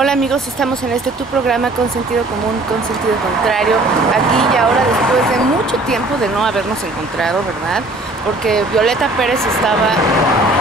Hola amigos, estamos en este tu programa con sentido común, con sentido contrario, aquí y ahora después de mucho tiempo de no habernos encontrado, ¿verdad? Porque Violeta Pérez estaba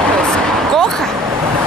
pues coja,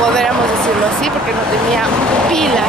podríamos decirlo así, porque no tenía pila.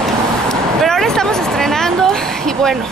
Pero ahora estamos estrenando y bueno,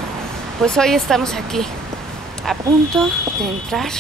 pues hoy estamos aquí a punto de entrar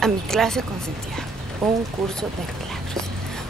a mi clase consentida, un curso de milagros,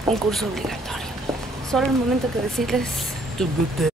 un curso obligatorio. Solo el momento que decirles to good day.